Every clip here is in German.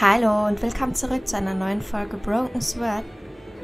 Hallo und willkommen zurück zu einer neuen Folge Broken Sword.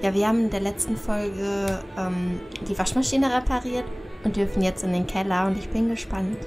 Ja, wir haben in der letzten Folge ähm, die Waschmaschine repariert und dürfen jetzt in den Keller und ich bin gespannt.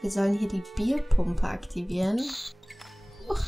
Wir sollen hier die Bierpumpe aktivieren. Uch.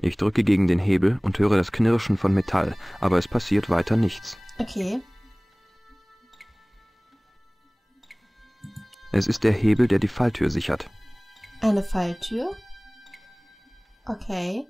Ich drücke gegen den Hebel und höre das Knirschen von Metall, aber es passiert weiter nichts. Okay. Es ist der Hebel, der die Falltür sichert. Eine Falltür? Okay.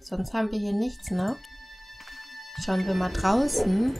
Sonst haben wir hier nichts, ne? Schauen wir mal draußen.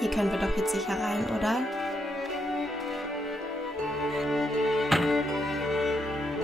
Hier können wir doch jetzt sicher rein, oder?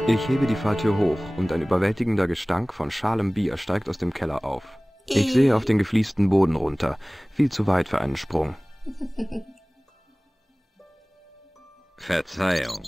Ich hebe die Falltür hoch und ein überwältigender Gestank von schalem Bier steigt aus dem Keller auf. Ich sehe auf den gefliesten Boden runter. Viel zu weit für einen Sprung. Verzeihung.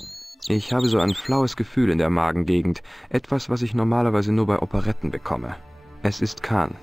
Ich habe so ein flaues Gefühl in der Magengegend. Etwas, was ich normalerweise nur bei Operetten bekomme. Es ist Kahn.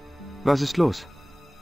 Was ist los?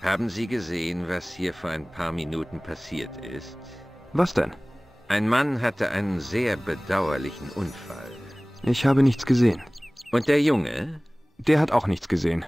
Haben Sie gesehen, was hier vor ein paar Minuten passiert ist? Was denn? Ein Mann hatte einen sehr bedauerlichen Unfall. Ich habe nichts gesehen. Und der Junge? Der hat auch nichts gesehen.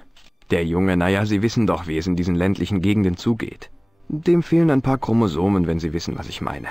Der Junge, naja, Sie wissen doch, wie es in diesen ländlichen Gegenden zugeht. Dem fehlen ein paar Chromosomen, wenn Sie wissen, was ich meine.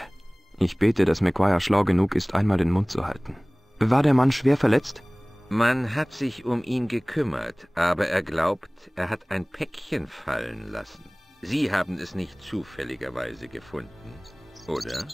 Ich bete, dass McGuire schlau genug ist, einmal den Mund zu halten. War der Mann schwer verletzt? Man hat sich um ihn gekümmert, aber er glaubt, er hat ein Päckchen fallen lassen. Sie haben es nicht zufälligerweise gefunden, oder?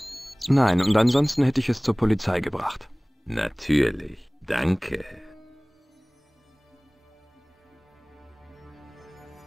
Nein, und ansonsten hätte ich es zur Polizei gebracht. Natürlich. Danke.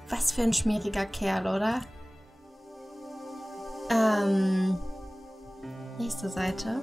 Was für ein schmieriger Kerl, oder? Ähm. Nächste Seite.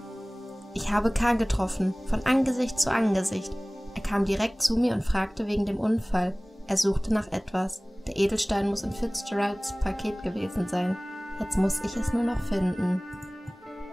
Ich habe Kahn getroffen, von Angesicht zu Angesicht. Er kam direkt zu mir und fragte wegen dem Unfall. Er suchte nach etwas. Der Edelstein muss in Fitzgeralds Paket gewesen sein. Jetzt muss ich es nur noch finden.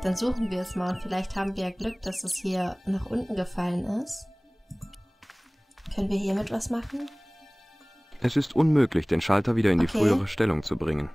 Dann suchen wir es mal und vielleicht haben wir ja Glück, dass es hier nach unten gefallen ist. Können wir hiermit was machen? Es ist unmöglich, den Schalter wieder in die Okay. frühere Stellung zu bringen.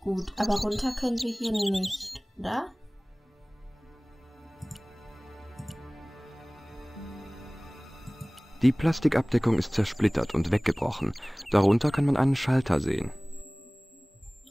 Gut, aber runter können wir hier nicht, oder? Die Plastikabdeckung ist zersplittert und weggebrochen. Darunter kann man einen Schalter sehen.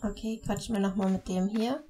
Okay, quatschen wir nochmal mit dem hier.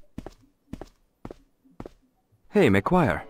Hey, McGuire.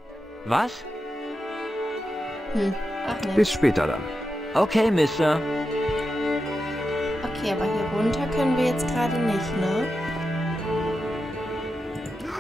Was? Hm, ach ne. Bis später dann. Okay, Mister. Okay, aber hier runter können wir jetzt gerade nicht, ne?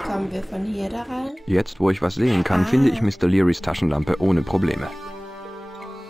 Kommen wir von hier da rein? Jetzt, wo ich was sehen kann, finde ich Mr. Learys Taschenlampe ohne Probleme.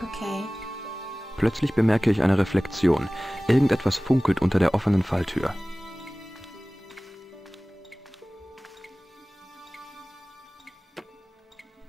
Okay. Plötzlich bemerke ich eine Reflexion. Irgendetwas funkelt unter der offenen Falltür.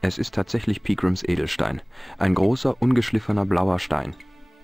Es ist tatsächlich Pegrams Edelstein. Ein großer, ungeschliffener blauer Stein.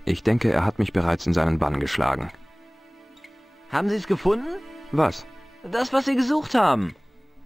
Ich denke, er hat mich bereits in seinen Bann geschlagen. Haben Sie es gefunden? Was? Das, was Sie gesucht haben.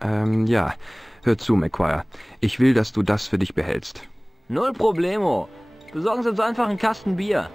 Ähm, ja. Hör zu, McQuire. Ich will, dass du das für dich behältst. Null Problemo. Besorgen Sie uns einfach einen Kasten Bier.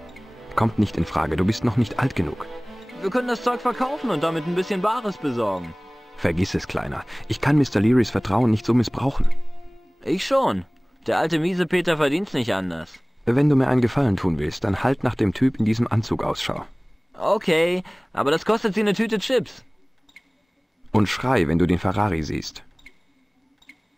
Kommt nicht in Frage, du bist noch nicht alt genug. Wir können das Zeug verkaufen und damit ein bisschen Bares besorgen. Vergiss es, Kleiner. Ich kann Mr. Learys Vertrauen nicht so missbrauchen. Ich schon. Der alte miese Peter verdient's nicht anders. Wenn du mir einen Gefallen tun willst, dann halt nach dem Typ in diesem Anzug Ausschau. Okay, aber das kostet Sie eine Tüte Chips. Und schrei, wenn du den Ferrari siehst.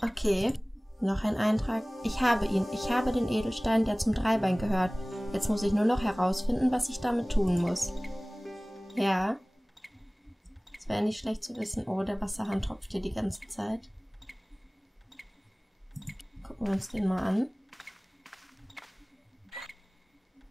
Okay. Noch ein Eintrag. Ich habe ihn. Ich habe den Edelstein, der zum Dreibein gehört. Jetzt muss ich nur noch herausfinden, was ich damit tun muss. Ja. Es wäre nicht schlecht zu wissen. Oh, der Wasserhahn tropft hier die ganze Zeit. Gucken wir uns den mal an.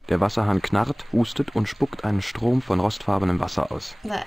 Der Wasserhahn knarrt, hustet und spuckt einen Strom von rostfarbenem Wasser aus. Bäh.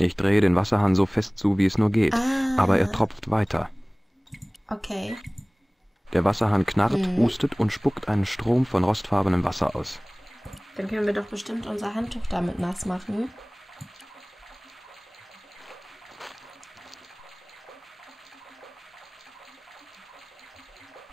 Ich drehe den Wasserhahn so fest zu, wie es nur geht, Ah. aber er tropft weiter. Okay. Der Wasserhahn knarrt, Mhm. hustet und spuckt einen Strom von rostfarbenem Wasser aus. Dann können wir doch bestimmt unser Handtuch damit nass machen.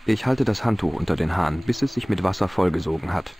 Ich halte das Handtuch unter den Hahn, bis es sich mit Wasser vollgesogen hat.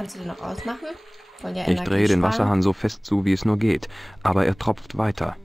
Kannst du den noch ausmachen? Ich drehe den. Wasserhahn so fest zu, wie es nur geht, aber er tropft weiter.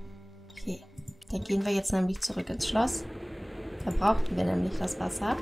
Okay, dann gehen wir jetzt nämlich zurück ins Schloss. Da brauchten wir nämlich das Wasser.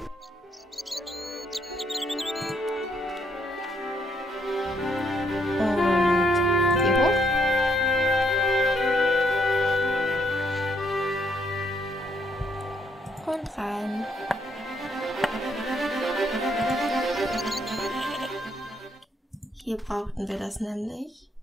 Hier brauchten wir das nämlich.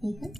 Mhm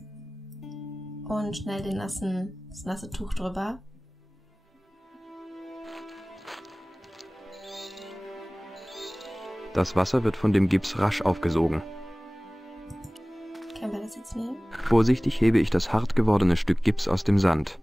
und schnell den nassen, das nasse Tuch drüber. Das Wasser wird von dem Gips rasch aufgesogen. Können wir das jetzt nehmen? Vorsichtig hebe ich das hart gewordene Stück Gips aus dem Sand.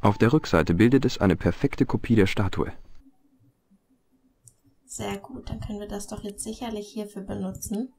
Auf der Rückseite bildet es eine perfekte Kopie der Statue. Sehr gut, dann können wir das doch jetzt sicherlich hierfür benutzen.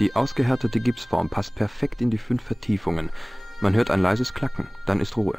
Die ausgehärtete Gipsform passt perfekt in die fünf Vertiefungen. Man hört ein leises Klacken, dann ist Ruhe.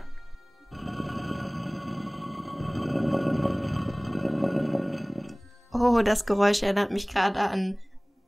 Oh, das Geräusch erinnert mich gerade an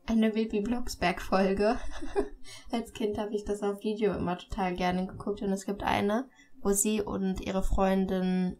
eine Baby Blocksberg Folge. Als Kind habe ich das auf Video immer total gerne geguckt und es gibt eine, wo sie und ihre Freundin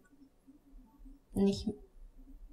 nicht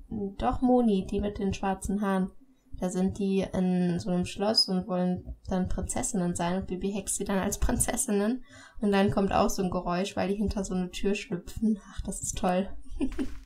doch Moni, die mit den schwarzen Haaren. Da sind die in so einem Schloss und wollen dann Prinzessinnen sein und Bibi hext sie dann als Prinzessinnen. Und dann kommt auch so ein Geräusch, weil die hinter so eine Tür schlüpfen. Ach, das ist toll.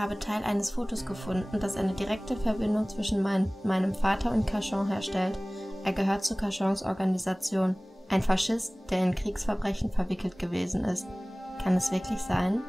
habe Teil eines Fotos gefunden, das eine direkte Verbindung zwischen mein, meinem Vater und Cachon herstellt. Er gehört zu Cachons Organisation. Ein Faschist, der in Kriegsverbrechen verwickelt gewesen ist. Kann es wirklich sein?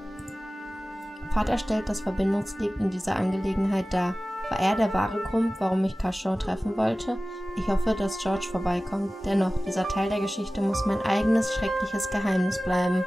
Vater stellt das Verbindungsglied in dieser Angelegenheit dar. War er der wahre Grund, warum ich Cachon treffen wollte? Ich hoffe, dass George vorbeikommt. Dennoch, dieser Teil der Geschichte muss mein eigenes schreckliches Geheimnis bleiben.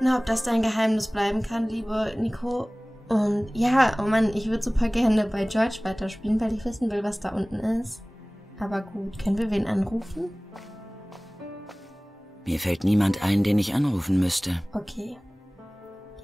Na, ob das dein Geheimnis bleiben kann, liebe Nico. Und ja, oh Mann, ich würde super gerne bei George weiterspielen, weil ich wissen will, was da unten ist. Aber gut, können wir wen anrufen? Mir fällt niemand ein, den ich anrufen müsste. Okay.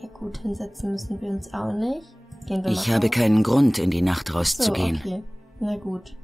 Ja gut, hinsetzen müssen wir uns auch nicht. Gehen wir Ich habe raus. keinen Grund, in die Nacht so, rauszugehen. okay. Na gut.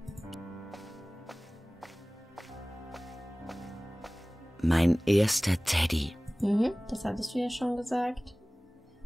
Mein erster Teddy. Mhm, das hattest du ja schon gesagt.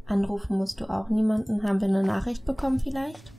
Anrufen musst du auch niemanden. Haben wir eine Nachricht bekommen vielleicht?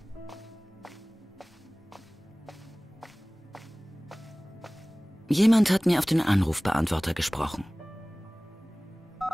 Jemand hat mir auf den Anrufbeantworter gesprochen.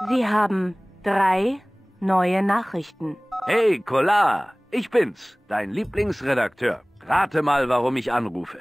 Sie haben drei neue Nachrichten. Hey, Kolar, ich bin's, dein Lieblingsredakteur. Rate mal, warum ich anrufe.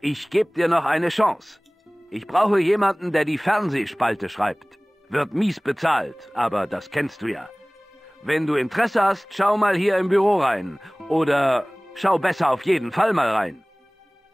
Ich geb dir noch eine Chance. Ich brauche jemanden, der die Fernsehspalte schreibt. Wird mies bezahlt, aber das kennst du ja. Wenn du Interesse hast, schau mal hier im Büro rein. Oder schau besser auf jeden Fall mal rein.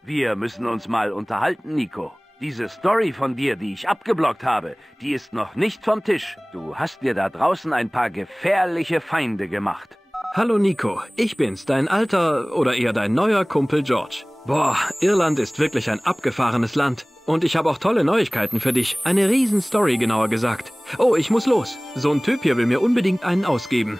Wir müssen uns mal unterhalten, Nico. Diese Story von dir, die ich abgeblockt habe, die ist noch nicht vom Tisch. Du hast dir da draußen ein paar gefährliche Feinde gemacht. Hallo Nico, ich bin's, dein alter oder eher dein neuer Kumpel George. Boah, Irland ist wirklich ein abgefahrenes Land. Und ich habe auch tolle Neuigkeiten für dich. Eine Riesenstory genauer gesagt. Oh, ich muss los. So ein Typ hier will mir unbedingt einen ausgeben.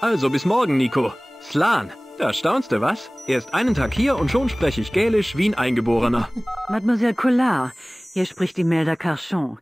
Also bis morgen, Nico. Slan. Da staunst du was? Erst einen Tag hier und schon spreche ich Gälisch wie ein Eingeborener. Mademoiselle Collard, hier spricht Imelda Carchon.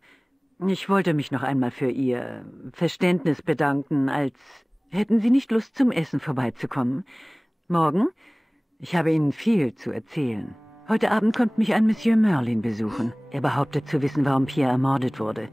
Ich wollte mich noch einmal für Ihr Verständnis bedanken, als hätten Sie nicht Lust zum Essen vorbeizukommen. Morgen? Ich habe Ihnen viel zu erzählen. Heute Abend kommt mich ein Monsieur Merlin besuchen. Er behauptet zu wissen, warum Pierre ermordet wurde.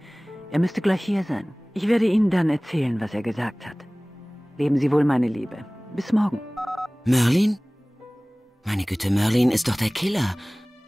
Er müsste gleich hier sein. Ich werde Ihnen dann erzählen, was er gesagt hat. Leben Sie wohl, meine Liebe. Bis morgen. Merlin? Meine Güte, Merlin ist doch der Killer.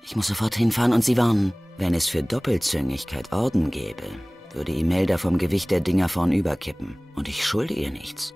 Ich muss sofort hinfahren und sie warnen. Wenn es für Doppelzüngigkeit Orden gäbe, würde Imelda vom Gewicht der Dinger vornüber kippen. Und ich schulde ihr nichts.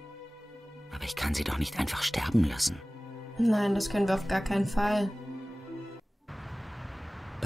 Aber ich kann sie doch nicht einfach sterben lassen. Nein, das können wir auf gar keinen Fall.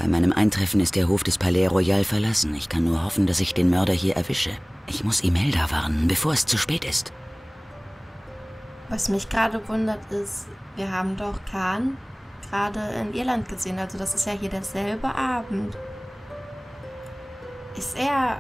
Bei meinem Eintreffen ist der Hof des Palais Royal verlassen. Ich kann nur hoffen, dass ich den Mörder hier erwische. Ich muss Imelda warnen, bevor es zu spät ist. Was mich gerade wundert ist, wir haben doch Khan gerade in Irland gesehen. Also das ist ja hier derselbe Abend. Ist er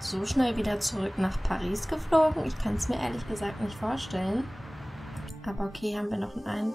so schnell wieder zurück nach Paris geflogen? Ich kann es mir ehrlich gesagt nicht vorstellen. Aber okay, haben wir noch einen.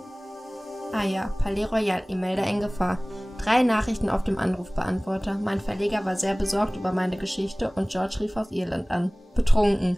Ah ja, Palais Royal, Imelda in Gefahr. Drei Nachrichten auf dem Anrufbeantworter. Mein Verleger war sehr besorgt über meine Geschichte und George rief aus Irland an. Betrunken.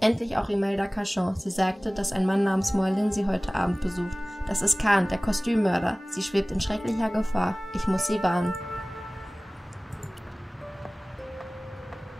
Endlich auch Imelda Cachon. Sie sagte, dass ein Mann namens Moelin sie heute Abend besucht. Das ist Kahn, der Kostümmörder. Sie schwebt in schrecklicher Gefahr. Ich muss sie warnen.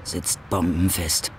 Sitzt bombenfest.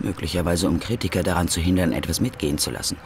Möglicherweise um Kritiker daran zu hindern, etwas mitgehen zu lassen.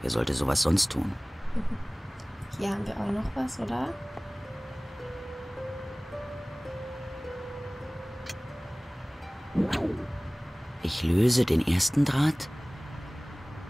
Wer sollte sowas sonst tun? Hier haben wir auch noch was, oder? Ich löse den ersten Draht.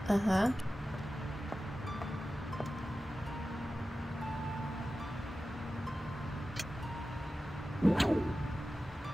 Aha.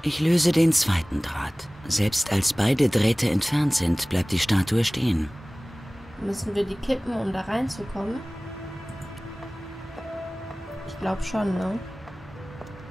Ich löse den zweiten Draht. Selbst als beide Drähte entfernt sind, bleibt die Statue stehen. Müssen wir die kippen, um da reinzukommen? Ich glaube schon, ne?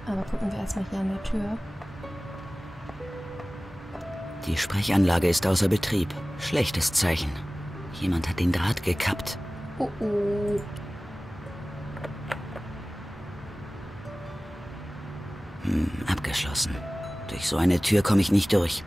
Aber gucken wir erstmal hier an der Tür. Die Sprechanlage ist außer Betrieb. Schlechtes Zeichen. Jemand hat den Draht gekappt. Oh oh. Hm, abgeschlossen. Durch so eine Tür komme ich nicht durch.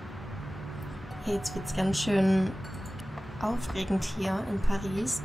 Hey, jetzt wird's ganz schön aufregend hier in Paris.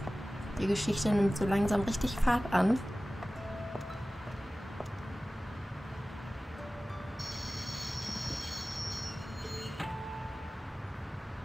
Die Geschichte nimmt so langsam richtig Fahrt an.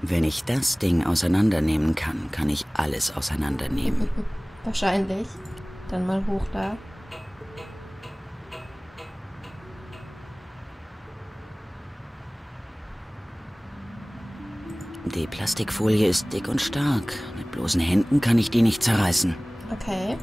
Wenn ich das Ding auseinandernehmen kann, kann ich alles auseinandernehmen. Wahrscheinlich. Dann mal hoch da. Die Plastikfolie ist dick und stark. Mit bloßen Händen kann ich die nicht zerreißen. Okay.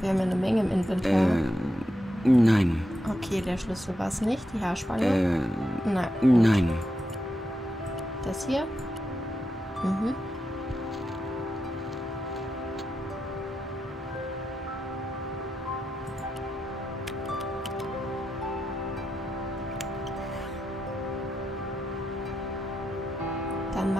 Wir haben ja eine Menge im Inventar. Äh, nein. Okay, der Schlüssel war es nicht. Die Haarspange. Äh, Na, nein. das hier. Mhm.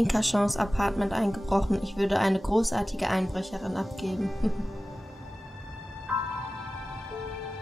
In Cachons Apartment eingebrochen. Ich würde eine großartige Einbrecherin abgeben.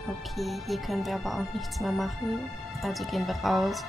okay, hier können wir aber auch nichts mehr machen. Also gehen wir raus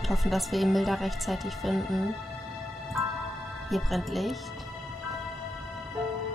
und hoffen, dass wir Emilda rechtzeitig finden. Hier brennt Licht.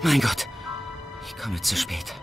Mein Gott. Ich komme zu spät.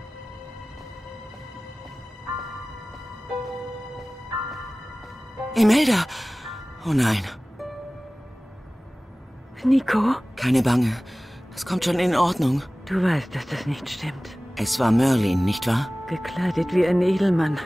Imelda! Oh nein. Nico, Keine Bange. Das kommt schon in Ordnung. du weißt, dass das nicht stimmt. Es war Merlin, nicht wahr? Gekleidet wie ein Edelmann.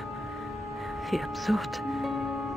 Wie absurd.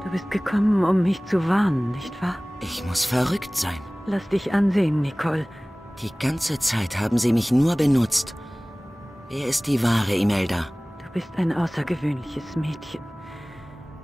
Du bist gekommen, um mich zu warnen, nicht wahr? Ich muss verrückt sein. Lass dich ansehen, Nicole. Die ganze Zeit haben sie mich nur benutzt. Wer ist die wahre Imelda? Du bist ein außergewöhnliches Mädchen.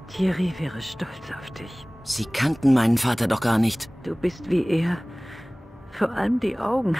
Thierry wäre stolz auf dich. Sie kannten meinen Vater doch gar nicht. Du bist wie er. Vor allem die Augen.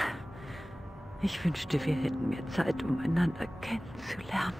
Ich wünschte, wir hätten mehr Zeit, um einander kennenzulernen.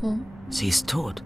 Hm? Sie ist tot.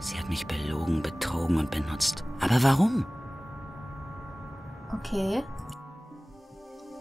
Sie hat mich belogen, betrogen und benutzt. Aber warum? Okay.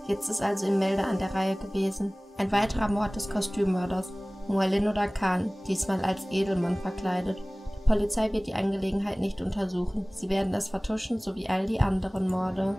Jetzt ist also Imelda an der Reihe gewesen. Ein weiterer Mord des Kostümmörders. Mualin oder Khan, diesmal als Edelmann verkleidet. Die Polizei wird die Angelegenheit nicht untersuchen. Sie werden es vertuschen, so wie all die anderen Morde.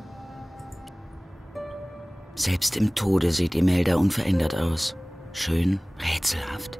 Selbst im Tode sieht Imelda unverändert aus. Schön, rätselhaft.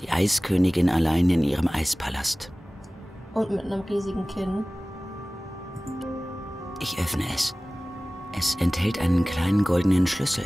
Die Eiskönigin allein in ihrem Eispalast. Und mit einem riesigen Kinn. Ich öffne es. Es enthält einen kleinen goldenen Schlüssel.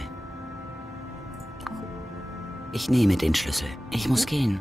Ich nehme den Schlüssel. Ich muss gehen.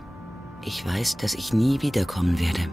Ich weiß, dass ich nie wiederkommen werde.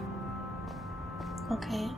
Okay.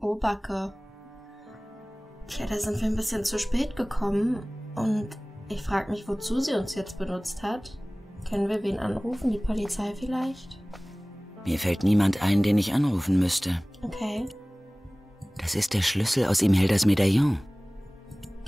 Oh, Tja, da sind wir ein bisschen zu spät gekommen und ich frage mich, wozu sie uns jetzt benutzt hat. Können wir wen anrufen? Die Polizei vielleicht? Mir fällt niemand ein, den ich anrufen müsste. Okay. Das ist der Schlüssel aus Imheldas Medaillon.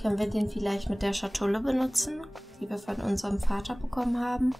Können wir den vielleicht mit der Schatulle benutzen, die wir von unserem Vater bekommen haben?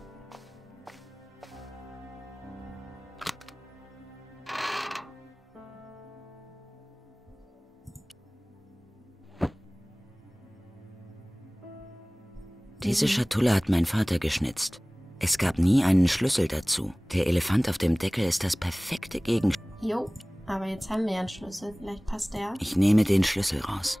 Diese Schatulle hat mein Vater geschnitzt. Es gab nie einen Schlüssel dazu. Der Elefant auf dem Deckel ist das perfekte Gegenstück. Jo, aber jetzt haben wir ja einen Schlüssel. Vielleicht passt der. Ich nehme den Schlüssel raus.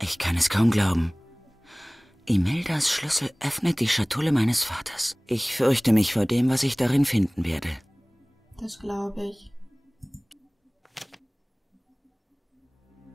Ich kann es kaum glauben. Imeldas Schlüssel öffnet die Schatulle meines Vaters. Ich fürchte mich vor dem, was ich darin finden werde. Das glaube ich.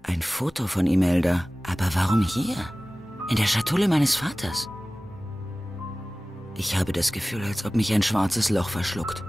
Ein Foto von Imelda. Aber warum hier? In der Schatulle meines Vaters. Ich habe das Gefühl, als ob mich ein schwarzes Loch verschluckt.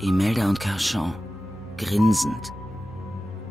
Imelda und Carchon, grinsend,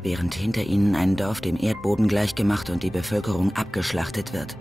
während hinter ihnen ein Dorf dem Erdboden gleichgemacht und die Bevölkerung abgeschlachtet wird.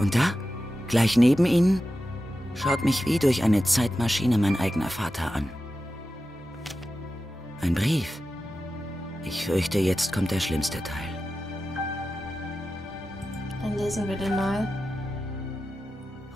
Und da, gleich neben ihnen, schaut mich wie durch eine Zeitmaschine mein eigener Vater an. Ein Brief. Ich fürchte, jetzt kommt der schlimmste Teil. Dann lesen wir den mal.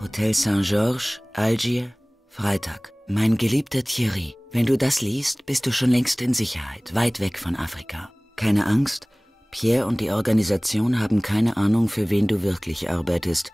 Hotel Saint-Georges, Algier, Freitag. Mein geliebter Thierry, wenn du das liest, bist du schon längst in Sicherheit, weit weg von Afrika. Keine Angst, Pierre und die Organisation haben keine Ahnung, für wen du wirklich arbeitest.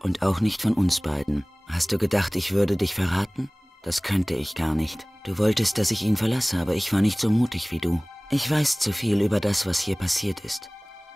Und auch nicht von uns beiden. Hast du gedacht, ich würde dich verraten? Das könnte ich gar nicht. Du wolltest, dass ich ihn verlasse, aber ich war nicht so mutig wie du. Ich weiß zu viel über das, was hier passiert ist.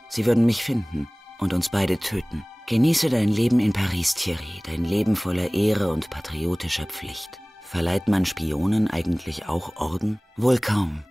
Sie würden mich finden und uns beide töten. Genieße dein Leben in Paris, Thierry, dein Leben voller Ehre und patriotischer Pflicht. Verleiht man Spionen eigentlich auch Orden? Wohl kaum.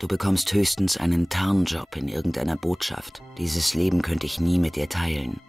Du bekommst höchstens einen Tarnjob in irgendeiner Botschaft. Dieses Leben könnte ich nie mit dir teilen.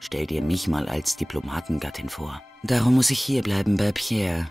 Stell dir mich mal als Diplomatengattin vor. Darum muss ich hier bleiben bei Pierre.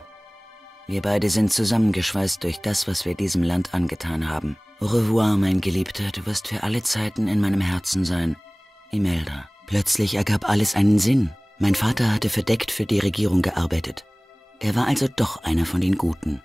Wir beide sind zusammengeschweißt durch das, was wir diesem Land angetan haben. Au revoir, mein Geliebter, du wirst für alle Zeiten in meinem Herzen sein. Imelda. Plötzlich ergab alles einen Sinn. Mein Vater hatte verdeckt für die Regierung gearbeitet. Er war also doch einer von den Guten.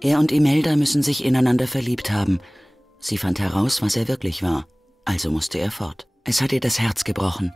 Er und Imelda müssen sich ineinander verliebt haben. Sie fand heraus, was er wirklich war. Also musste er fort. Es hat ihr das Herz gebrochen.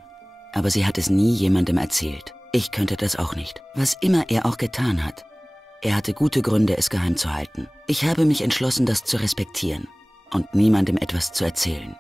Aber sie hat es nie jemandem erzählt. Ich könnte das auch nicht. Was immer er auch getan hat. Er hatte gute Gründe, es geheim zu halten. Ich habe mich entschlossen, das zu respektieren und niemandem etwas zu erzählen.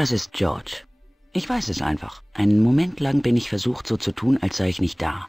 Das ist George. Ich weiß es einfach. Einen Moment lang bin ich versucht, so zu tun, als sei ich nicht da.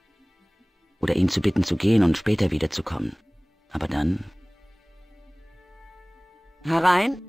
Oder ihn zu bitten zu gehen und später wiederzukommen. Aber dann... Herein?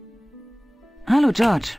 Hallo, George.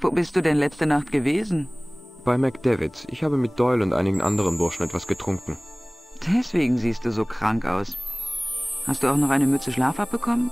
Wo bist du denn letzte Nacht gewesen? Bei McDavids. Ich habe mit Doyle und einigen anderen Burschen etwas getrunken. Deswegen siehst du so krank aus. Hast du auch noch eine Mütze Schlaf abbekommen?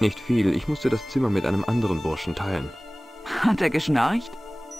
Nicht viel. Ich musste das Zimmer mit einem anderen Burschen teilen. Hat er geschnarcht?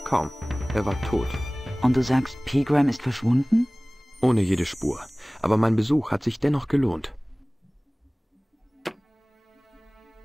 Kaum. Er war tot. Und du sagst, Pegram ist verschwunden? Ohne jede Spur. Aber mein Besuch hat sich dennoch gelohnt.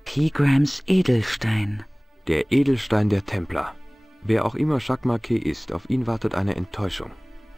Pegrams Edelstein. Der Edelstein der Templer. Wer auch immer Jacques Marquet ist, auf ihn wartet eine Enttäuschung.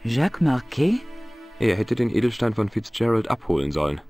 Jacques Marquet? Er hätte den Edelstein von Fitzgerald abholen sollen.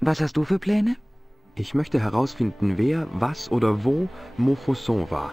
Was hast du für Pläne? Ich möchte herausfinden, wer, was oder wo Maupassant war.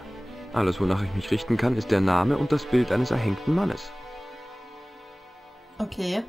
Alles, wonach ich mich richten kann, ist der Name und das Bild eines erhängten Mannes. Okay.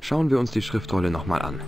Schauen wir uns die Schriftrolle nochmal an.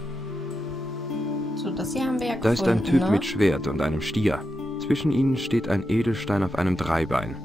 So, das hier haben wir ja Da ist gefunden, ein Typ ne? mit Schwert und einem Stier. Zwischen ihnen steht ein Edelstein auf einem Dreibein.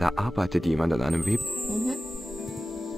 Da arbeitet jemand an einem Web. Mhm.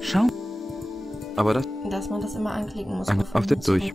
Schau, Aber das, Dass man das immer anklicken muss, An- auf man durch.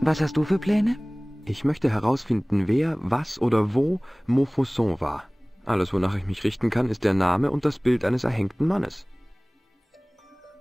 was hast du für Pläne? ich möchte herausfinden, wer, was oder wo Maupassant war. Alles, wonach ich mich richten kann, ist der Name und das Bild eines erhängten Mannes.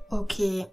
Okay.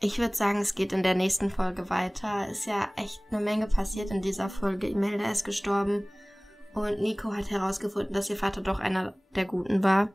Ich würde sagen, es geht in der nächsten Folge weiter. Ist ja echt eine Menge passiert in dieser Folge. Imelda ist gestorben und Nico hat herausgefunden, dass ihr Vater doch einer der Guten war.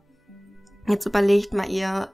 Jetzt überlegt mal, ihr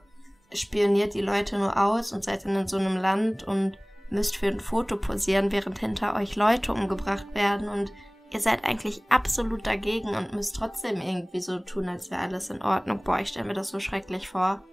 spioniert die Leute nur aus und seid dann in so einem Land und müsst für ein Foto posieren, während hinter euch Leute umgebracht werden und ihr seid eigentlich absolut dagegen und müsst trotzdem irgendwie so tun, als wäre alles in Ordnung. Boah, ich stelle mir das so schrecklich vor.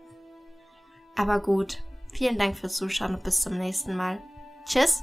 Aber gut. Vielen Dank fürs Zuschauen und bis zum nächsten Mal. Tschüss!